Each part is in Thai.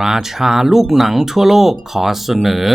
ราชาลูกหนังทั่วโลกขอเสนอ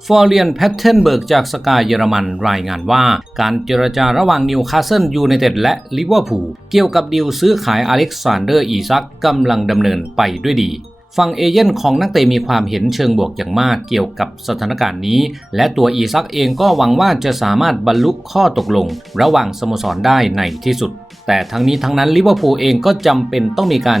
ฟอร์เรียนแพทเทนเบิร์กจากสกายเยอรมันรายงานว่า การเจรจาระหว่างนิวคาสเซิลยูไนเต็ดและลิเวอร์พูลเกี่ยวกับดีลซื้อขายอเล็กซานเดอร์อีซักกำลังดำเนินไปด้วยดีฝั่งเอเย่นของนักเตะมีความเห็นเชิงบวกอย่างมากเกี่ยวกับสถานการณ์นี้ และตัวอีซักเองก็หวังว่าจะสามารถบรรลุข้อตกลง ระหว่างสโมสรได้ในที่สุด แต่ทั้งนี้ทั้งนั้นลิเวอร์พูลเองก็จำเป็นต้องมีการ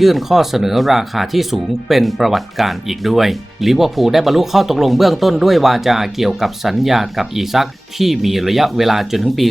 ยื่นข้อเสนอราคาที่สูงเป็นประวัติการอีกด้วยลิเวอร์พูลได้บรรลุข้อตกลงเบื้องต้นด้วยวาจาเกี่ยวกับสัญญากับอีซัก ที่มีระยะเวลาจนถึงปี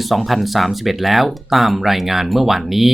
2031 แล้ว ตามรายงานเมื่อวานนี้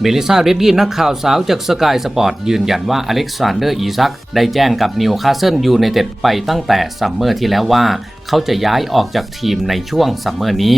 เมลิซาเรดดี้นักข่าวสาวจากสกายสปอร์ตยืนยันว่าอเล็กซานเดอร์อีซัก ได้แจ้งกับนิวคาสเซิลยูไนเต็ดไปตั้งแต่ซัมเมอร์ที่แล้วว่า เขาจะย้ายออกจากทีมในช่วงซัมเมอร์นี้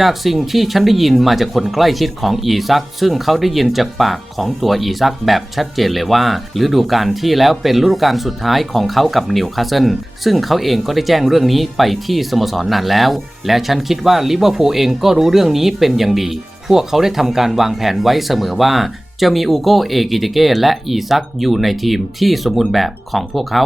จากสิ่งที่ฉันได้ยินมาจากคนใกล้ชิดของอีซัก ซึ่งเขาได้ยินจากปากของตัวอีซักแบบชัดเจนเลยว่าฤดูกาลที่แล้วเป็นฤดูกาลสุดท้ายของเขากับนิวคาสเซิลซึ่งเขาเองก็ได้แจ้งเรื่องนี้ไปที่สโมสรนานแล้ว และฉันคิดว่าลิเวอร์พูลเองก็รู้เรื่องนี้เป็นอย่างดี พวกเขาได้ทำการวางแผนไว้เสมอว่าจะมีอูโกเอกิติเก้และอีซักอยู่ในทีมที่สมบูรณ์แบบของพวกเขา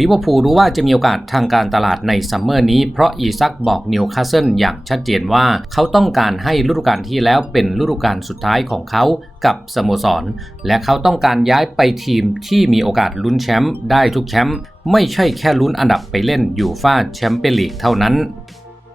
ลิเวอร์พูลรู้ว่าจะมีโอกาสทางการตลาดในซัมเมอร์นี้เพราะอีซักบอกนิวคาสเซิลอย่างชัดเจนว่าเขาต้องการให้ฤดูกาลที่แล้วเป็นฤดูกาลสุดท้ายของเขากับสโมสร และเขาต้องการย้ายไปทีมที่มีโอกาสลุ้นแชมป์ได้ทุกแชมป์ไม่ใช่แค่ลุ้นอันดับไปเล่นยูฟ่าแชมเปี้ยนลีกเท่านั้น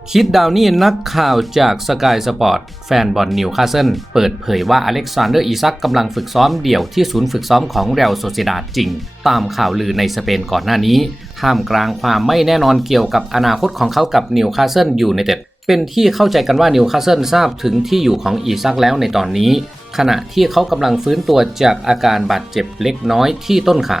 คิดดาวนี่นักข่าวจากสกายสปอร์ตแฟนบอลนิวคาสเซิลเปิดเผยว่าอเล็กซานเดอร์อีซักกำลังฝึกซ้อมเดี่ยวที่ศูนย์ฝึกซ้อมของเรอัลโซซิดาดจริง ตามข่าวลือในสเปนก่อนหน้านี้ ท่ามกลางความไม่แน่นอนเกี่ยวกับอนาคตของเขากับนิวคาสเซิลอยู่ในเต็ดเป็นที่เข้าใจกันว่านิวคาสเซิลทราบถึงที่อยู่ของอีซักแล้วในตอนนี้ ขณะที่เขากำลังฟื้นตัวจากอาการบาดเจ็บเล็กน้อยที่ต้นขา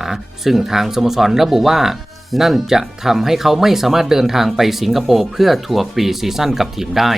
ซึ่งทางสโมสรระบุว่า นั่นจะทำให้เขาไม่สามารถเดินทางไปสิงคโปร์เพื่อทัวร์ปรีซีซั่นกับทีมได้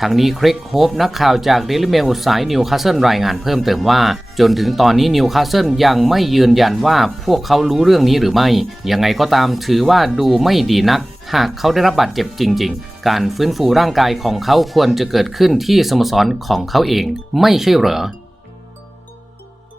ทางนี้คริกโฮปนักข่าวจากเดลิเมลสายนิวคาสเซิลรายงานเพิ่มเติมว่า จนถึงตอนนี้นิวคาสเซิลยังไม่ยืนยันว่าพวกเขารู้เรื่องนี้หรือไม่ ยังไงก็ตามถือว่าดูไม่ดีนัก หากเขาได้รับบาดเจ็บจริง ๆ การฟื้นฟูร่างกายของเขาควรจะเกิดขึ้นที่สโมสรของเขาเอง ไม่ใช่เหรอ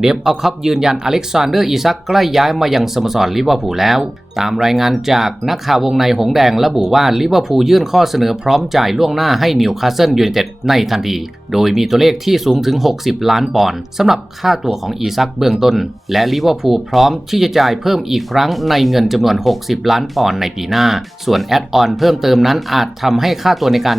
เดฟออคอปยืนยันอเล็กซานเดอร์อีซักใกล้ย้ายมายังสโมสรลิเวอร์พูลแล้ว ตามรายงานจากนักข่าววงในหงแดงระบุว่าลิเวอร์พูลยื่นข้อเสนอพร้อมจ่ายล่วงหน้าให้นิวคาสเซิลยูไนเต็ดในทันที โดยมีตัวเลขที่สูงถึง 60 ล้านปอนด์สำหรับค่าตัวของอีซักเบื้องต้น และลิเวอร์พูลพร้อมที่จะจ่ายเพิ่มอีกครั้งในเงินจำนวน 60 ล้านปอนด์ในปีหน้า ส่วนแอดออนเพิ่มเติมนั้นอาจทำให้ค่าตัวในการ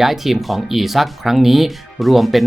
ย้ายทีมของอีซักครั้งนี้ รวมเป็น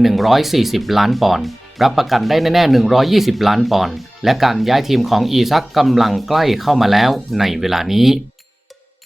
140 ล้านปอนด์ รับประกันได้แน่ๆ 120 ล้านปอนด์ และการย้ายทีมของอีซักกำลังใกล้เข้ามาแล้วในเวลานี้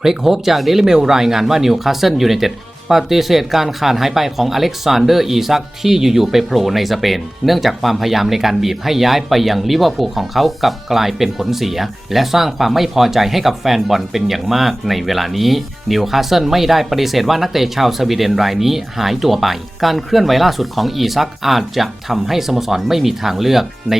คริกโฮปจากเดลิเมลรายงานว่านิวคาสเซิลยูไนเต็ด ปฏิเสธการขาดหายไปของอเล็กซานเดอร์อีซักที่อยู่ๆไปโผล่ในสเปน เนื่องจากความพยายามในการบีบให้ย้ายไปยังลิเวอร์พูลของเขากลับกลายเป็นผลเสีย และสร้างความไม่พอใจให้กับแฟนบอลเป็นอย่างมากในเวลานี้นิวคาสเซิลไม่ได้ปฏิเสธว่านักเตะชาวสวีเดนรายนี้หายตัวไป การเคลื่อนไหวล่าสุดของอีซักอาจจะทำให้สโมสรไม่มีทางเลือก ใน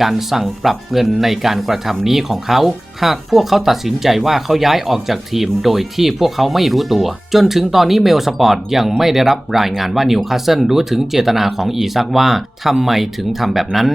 การสั่งปรับเงินในการกระทำนี้ของเขา หากพวกเขาตัดสินใจว่าเขาย้ายออกจากทีม โดยที่พวกเขาไม่รู้ตัว จนถึงตอนนี้เมลสปอร์ตยังไม่ได้รับรายงานว่านิวคาสเซิลรู้ถึงเจตนาของอีซักว่าทำไมถึงทำแบบนั้น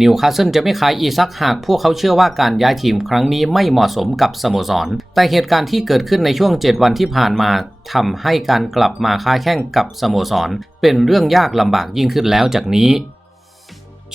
นิวคาสเซิลจะไม่ขายอีซักหากพวกเขาเชื่อว่าการย้ายทีมครั้งนี้ไม่เหมาะสมกับสโมสร แต่เหตุการณ์ที่เกิดขึ้นในช่วง 7 วันที่ผ่านมาทำให้การกลับมาค้าแข่งกับสโมสร เป็นเรื่องยากลำบากยิ่งขึ้นแล้วจากนี้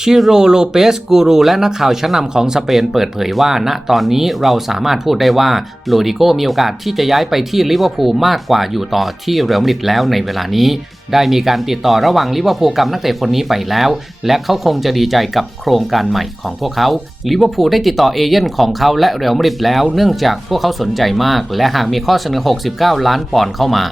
ชิโรโลเปสกูรูและนักข่าวชั้นนำของสเปนเปิดเผยว่า ณตอนนี้เราสามารถพูดได้ว่าโลดิโกมีโอกาสที่จะย้ายไปที่ลิเวอร์พูลมากกว่าอยู่ต่อที่เรอัลมาดริดแล้วในเวลานี้ ได้มีการติดต่อระหว่างลิเวอร์พูลกับนักเตะคนนี้ไปแล้ว และเขาคงจะดีใจกับโครงการใหม่ของพวกเขาลิเวอร์พูลได้ติดต่อเอเย่นของเขาและเรอัลมาดริดแล้วเนื่องจากพวกเขาสนใจมาก และหากมีข้อเสนอ 69 ล้านปอนด์เข้ามา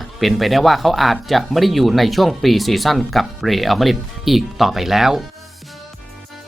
เป็นไปได้ว่าเขาอาจจะไม่ได้อยู่ในช่วงปรีซีซั่นกับเรอัลมาดริดอีกต่อไปแล้ว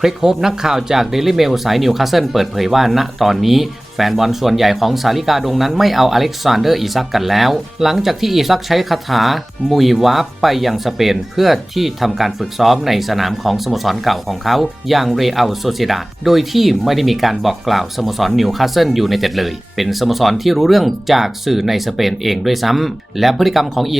คริกโฮปนักข่าวจากเดลิเมลสายนิวคาสเซิลเปิดเผยว่าณตอนนี้ ฟนบอลส่วนใหญ่ของสาริกาดงนั้นไม่เอาอเล็กซานเดอร์อีซักกันแล้ว หลังจากที่อีซักใช้คาถามุยวาร์ปไปยังสเปน เพื่อที่ทำการฝึกซ้อมในสนามของสโมสรเก่าของเขา อย่างเรอัลโซเซดาดโดยที่ไม่ได้มีการบอกกล่าวสโมสรนิวคาสเซิลอยู่ในเต็ดเลย เป็นสโมสรที่รู้เรื่องจากสื่อในสเปนเองด้วยซ้ำและพฤติกรรมของอี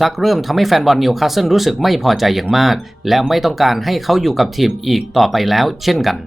ซักเริ่มทำให้แฟนบอลนิวคาสเซิลรู้สึกไม่พอใจอย่างมาก และไม่ต้องการให้เขาอยู่กับทีมอีกต่อไปแล้ว เช่นกัน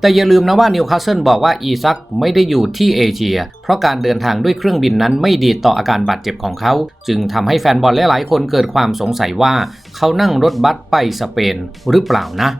แต่อย่าลืมนะว่านิวคาสเซิลบอกว่าอีซักไม่ได้อยู่ที่เอเชีย เพราะการเดินทางด้วยเครื่องบินนั้นไม่ดีต่ออาการบาดเจ็บของเขา จึงทำให้แฟนบอลหลายๆ คนเกิดความสงสัยว่า เขานั่งรถบัสไปสเปนหรือเปล่านะ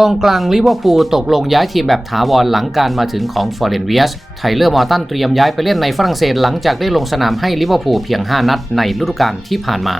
กองกลางลิเวอร์พูลตกลงย้ายทีมแบบถาวรหลังการมาถึงของฟอร์เรนเวียส ไทเลอร์มอร์ตันเตรียมย้ายไปเล่นในฝรั่งเศสหลังจากได้ลงสนามให้ลิเวอร์พูลเพียง 5 นัดในฤดูกาลที่ผ่านมา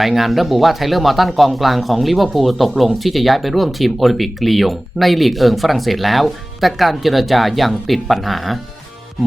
รายงานระบุว่าไทเลอร์มอร์ตันกองกลางของลิเวอร์พูลตกลงที่จะย้ายไปร่วมทีมโอลิมปิกลียงในลีกเอิงฝรั่งเศสแล้ว แต่การเจรจายังติดปัญหา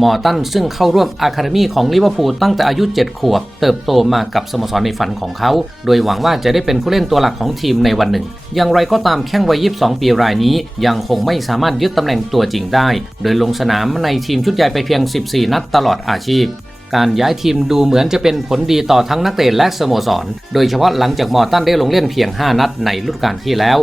มอร์ตันซึ่งเข้าร่วมอะคาเดมีของลิเวอร์พูลตั้งแต่อายุ 7 ขวบ เติบโตมากับสโมสรในฝันของเขา โดยหวังว่าจะได้เป็นผู้เล่นตัวหลักของทีมในวันหนึ่ง อย่างไรก็ตามแข้งวัย 22 ปีรายนี้ ยังคงไม่สามารถยึดตำแหน่งตัวจริงได้ โดยลงสนามในทีมชุดใหญ่ไปเพียง 14 นัดตลอดอาชีพ การย้ายทีมดูเหมือนจะเป็นผลดีต่อทั้งนักเตะและสโมสร โดยเฉพาะหลังจากมอร์ตันได้ลงเล่นเพียง 5 นัดในฤดูกาลที่แล้ว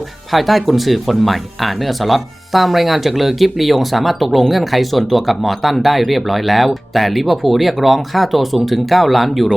ภายใต้กุนซือคนใหม่อาเนอร์สล็อตตามรายงานจากเลอกิฟลียงสามารถตกลงเงื่อนไขส่วนตัวกับมอร์ตันได้เรียบร้อยแล้ว แต่ลิเวอร์พูลเรียกร้องค่าตัวสูงถึง 9 ล้านยูโร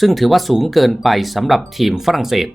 ซึ่งถือว่าสูงเกินไปสำหรับทีมฝรั่งเศส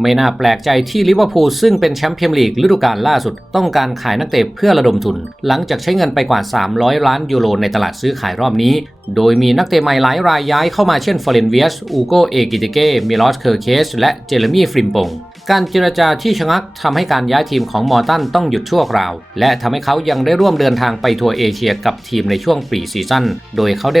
ไม่น่าแปลกใจที่ลิเวอร์พูลซึ่งเป็นแชมป์เพียมลีกฤดูกาลล่าสุด ต้องการขายนักเตะเพื่อระดมทุน หลังจากใช้เงินไปกว่า 300 ล้านยูโรในตลาดซื้อขายรอบนี้ โดยมีนักเตะใหม่หลายรายย้ายเข้ามาเช่นฟอเรนเวียสอูโกเอกิติเก้มิลอสเคอร์เคสและเจเรมี่ฟริมปง การเจรจาที่ชะงักทำให้การย้ายทีมของมอร์ตันต้องหยุดชั่วคราว และทำให้เขายังได้ร่วมเดินทางไปทัวร์เอเชียกับทีมในช่วงปีซีซั่น โดยเขาได้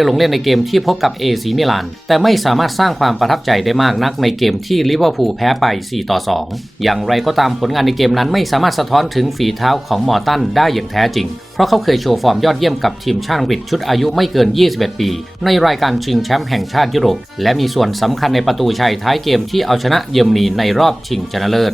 ลงเล่นในเกมที่พบกับเอซีมิลาน แต่ไม่สามารถสร้างความประทับใจได้มากนักในเกมที่ลิเวอร์พูลแพ้ไป 4 ต่อ 2 อย่างไรก็ตามผลงานในเกมนั้นไม่สามารถสะท้อนถึงฝีเท้าของมอร์ตันได้อย่างแท้จริง เพราะเขาเคยโชว์ฟอร์มยอดเยี่ยมกับทีมชาติอังกฤษชุดอายุไม่เกิน 21 ปี ในรายการชิงแชมป์แห่งชาติยุโรป และมีส่วนสำคัญในประตูชัยท้ายเกมที่เอาชนะเยอรมนีในรอบชิงชนะเลิศ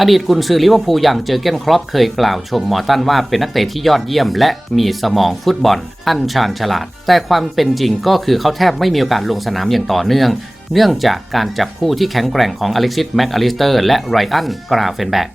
อดีตกุนซือลิเวอร์พูลอย่างเจอเกนครอปเคยกล่าวชมมอร์ตันว่าเป็นนักเตะที่ยอดเยี่ยม และมีสมองฟุตบอล อันชาญฉลาด แต่ความเป็นจริงก็คือเขาแทบไม่มีโอกาสลงสนามอย่างต่อเนื่อง เนื่องจากการจับคู่ที่แข็งแกร่งของอเล็กซิสแม็กอลิสเตอร์และไรอันกราเฟนแบก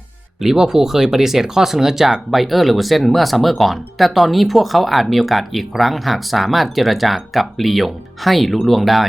ลิเวอร์พูลเคยปฏิเสธข้อเสนอจากไบเออร์เลเวอร์เซนเมื่อซัมเมอร์ก่อน แต่ตอนนี้พวกเขาอาจมีโอกาสอีกครั้งหากสามารถเจรจากับลียงให้ลุล่วงได้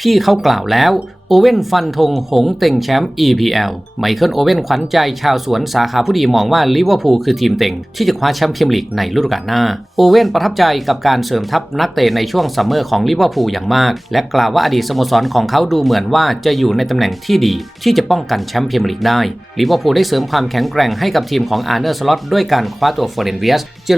พี่เขากล่าวแล้ว โอเว่นฟันธงหงเต็งแชมป์ EPL ไมเคิลโอเว่นขวัญใจชาวสวนสาขาผู้ดีมองว่าลิเวอร์พูลคือทีมเต็ง ที่จะคว้าแชมป์พรีเมียร์ลีกในฤดูกาลหน้า โอเว่นประทับใจกับการเสริมทัพนักเตะในช่วงซัมเมอร์ของลิเวอร์พูลอย่างมาก และกล่าวว่าอดีตสโมสรของเขาดูเหมือนว่าจะอยู่ในตำแหน่งที่ดี ที่จะป้องกันแชมป์พรีเมียร์ลีกได้ลิเวอร์พูลได้เสริมความแข็งแกร่งให้กับทีมของอาร์เนอร์สล็อตด้วยการคว้าตัวฟอร์เรนเวียสเจอ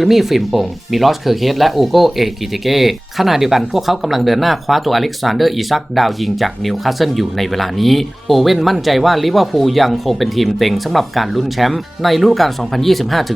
ร์มี่ฟิมปงมิลอสเคอร์เคสและอูโกเอกิติเก้ขณะเดียวกันพวกเขากำลังเดินหน้าคว้าตัวอเล็กซานเดอร์อีซักดาวยิงจากนิวคาสเซิลอยู่ในเวลานี้ โอเว่นมั่นใจว่าลิเวอร์พูลยังคงเป็นทีมเต็งสำหรับการลุ้นแชมป์ในฤดูกาล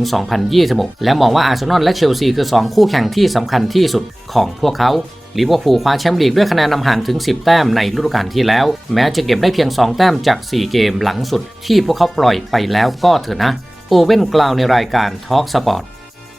2025-2026 และมองว่าอาร์เซนอลและเชลซีคือ 2 คู่แข่งที่สำคัญที่สุดของพวกเขาลิเวอร์พูลคว้าแชมป์ลีกด้วยคะแนนนำห่างถึง 10 แต้มในฤดูกาลที่แล้ว แม้จะเก็บได้เพียง 2 แต้มจาก 4 เกมหลังสุด ที่พวกเขาปล่อยไปแล้วก็เถอะนะ โอเว่นกล่าวในรายการทอล์กสปอร์ต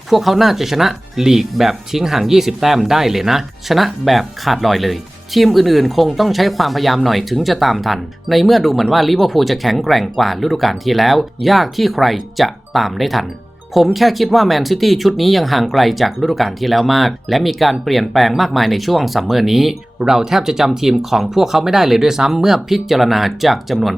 พวกเขาน่าจะชนะลีกแบบทิ้งห่าง 20 แต้มได้เลยนะ ชนะแบบขาดลอยเลย ทีมอื่นๆ คงต้องใช้ความพยายามหน่อยถึงจะตามทัน ในเมื่อดูเหมือนว่าลิเวอร์พูลจะแข็งแกร่งกว่าฤดูกาลที่แล้ว ยากที่ใครจะตามได้ทัน ผมแค่คิดว่าแมนซิตี้ชุดนี้ยังห่างไกลจากฤดูกาลที่แล้วมาก และมีการเปลี่ยนแปลงมากมายในช่วงซัมเมอร์นี้ เราแทบจะจำทีมของพวกเขาไม่ได้เลยด้วยซ้ำเมื่อพิจารณาจากจำนวน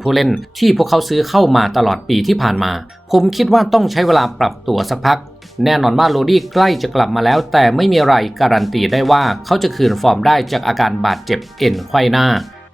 ผู้เล่น ที่พวกเขาซื้อเข้ามาตลอดปีที่ผ่านมา ผมคิดว่าต้องใช้เวลาปรับตัวสักพัก แน่นอนว่าโรดี้ใกล้จะกลับมาแล้ว แต่ไม่มีอะไรการันตีได้ว่าเขาจะคืนฟอร์มได้จากอาการบาดเจ็บเอ็นไขว้หน้า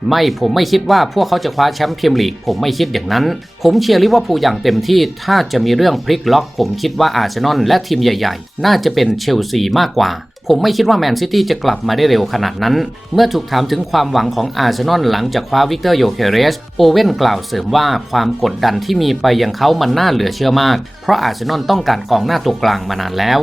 ไม่ผมไม่คิดว่าพวกเขาจะคว้าแชมป์พรีเมียร์ลีก ผมไม่คิดอย่างนั้น ผมเชียร์ลิเวอร์พูลอย่างเต็มที่ ถ้าจะมีเรื่องพลิกล็อก ผมคิดว่าอาร์เซนอลและทีมใหญ่ ๆ น่าจะเป็นเชลซีมากกว่า ผมไม่คิดว่าแมนซิตี้จะกลับมาได้เร็วขนาดนั้น เมื่อถูกถามถึงความหวังของอาร์เซนอลหลังจากคว้าวิกเตอร์โยเคเรส โอเว่นกล่าวเสริมว่าความกดดันที่มีไปยังเขามันน่าเหลือเชื่อมาก เพราะอาร์เซนอลต้องการกองหน้าตัวกลางมานานแล้ว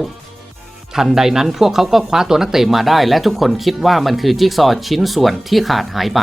ทันใดนั้นพวกเขาก็คว้าตัวนักเตะมาได้ และทุกคนคิดว่ามันคือจิ๊กซอว์ชิ้นส่วนที่ขาดหายไป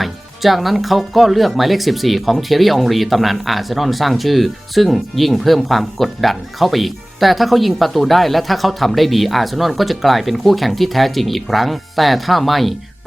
จากนั้นเขาก็เลือกหมายเลข 14 ของเท r รี่องรีตำนานอาร์เซนอลสร้างชื่อ ซึ่งยิ่งเพิ่มความกดดันเข้าไปอีก แต่ถ้าเขายิงประตูได้และถ้าเขาทำได้ดีอาร์เซนอลก็จะกลายเป็นคู่แข่งที่แท้จริงอีกครั้ง แต่ถ้าไม่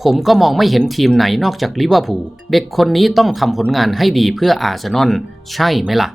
ผมก็มองไม่เห็นทีมไหนนอกจากลิเวอร์พูลเด็กคนนี้ต้องทำผลงานให้ดีเพื่ออาร์เซนอลใช่ไหมล่ะ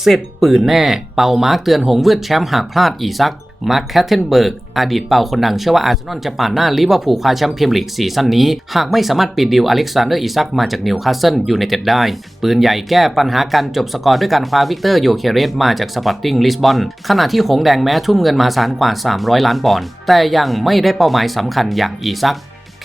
เสร็จปืนแน่ เป่ามาร์กเตือนหงวืดแชมป์หากพลาดอีซัก มาร์คแคทเทนเบิร์กอดีตเป่าคนดังเชื่อว่าอาร์เซนอลจะป่านหน้าลิเวอร์พูลคว้าแชมป์พรีเมียร์ลีกซีซั่นนี้ หากไม่สามารถปิดดีลอเล็กซานเดอร์อิซักมาจากนิวคาสเซิลยูไนเต็ดได้ ปืนใหญ่แก้ปัญหาการจบสกอร์ด้วยการคว้าวิกเตอร์โยเคเรสมาจากสปอร์ติ้งลิสบอนขณะที่หงแดงแม้ทุ่มเงินมาศาลกว่า 300 ล้านปอนด์แต่ยังไม่ได้เป้าหมายสำคัญอย่างอิซัก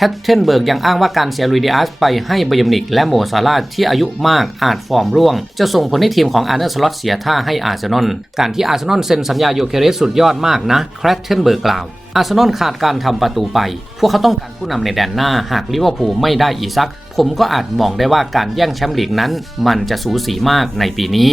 ทเทนเบิร์กยังอ้างว่าการเสียลุยดิอาสไปให้บยมนิกและโมซาลาที่อายุมากอาจฟอร์มร่วง จะส่งผลให้ทีมของอาร์เนอร์สล็อตเสียท่าให้อาร์เซนอลการที่อาร์เซนอลเซ็นสัญญาโยเคเรสสุดยอดมากนะแคทเทนเบิร์กกล่าวอาร์เซนอลขาดการทำประตูไป พวกเขาต้องการผู้นำในแดนหน้า หากลิเวอร์พูลไม่ได้อีซัก ผมก็อาจมองได้ว่าการแย่งแชมป์ลีกนั้น มันจะสูสีมากในปีนี้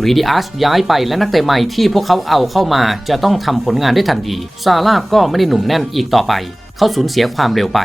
ลุยดิอาสย้ายไปและนักเตะใหม่ที่พวกเขาเอาเข้ามาจะต้องทำผลงานได้ทันทีซาร่าก็ไม่ได้หนุ่มแน่นอีกต่อไป เขาสูญเสียความเร็วไป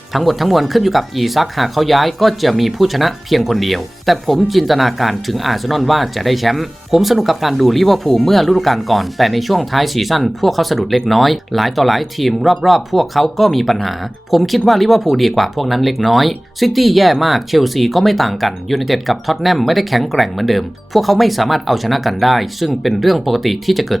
ทั้งหมดทั้งมวลขึ้นอยู่กับอีซักหากเขาย้ายก็จะมีผู้ชนะเพียงคนเดียว แต่ผมจินตนาการถึงอาร์เซนอลว่าจะได้แชมป์ผมสนุกกับการดูลิเวอร์พูลเมื่อฤดูกาลก่อน แต่ในช่วงท้ายซีซั่นพวกเขาสะดุดเล็กน้อย หลายต่อหลายทีมรอบๆ พวกเขาก็มีปัญหา ผมคิดว่าลิเวอร์พูลดีกว่าพวกนั้นเล็กน้อยซิตี้แย่มากเชลซีก็ไม่ต่างกันยูไนเต็ดกับท็อตแนมไม่ได้แข็งแกร่งเหมือนเดิม พวกเขาไม่สามารถเอาชนะกันได้ ซึ่งเป็นเรื่องปกติที่จะเกิด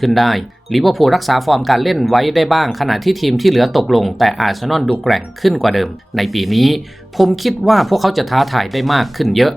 ขึ้นได้ลิเวอร์พูลรักษาฟอร์มการเล่นไว้ได้บ้างขณะที่ทีมที่เหลือตกลง แต่อาร์เซนอลดูแกร่งขึ้นกว่าเดิม ในปีนี้ ผมคิดว่าพวกเขาจะท้าทายได้มากขึ้นเยอะ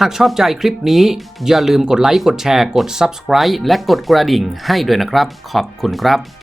หากชอบใจคลิปนี้ อย่าลืมกดไลค์กดแชร์กด Subscribe และกดกระดิ่งให้ด้วยนะครับ ขอบคุณครับ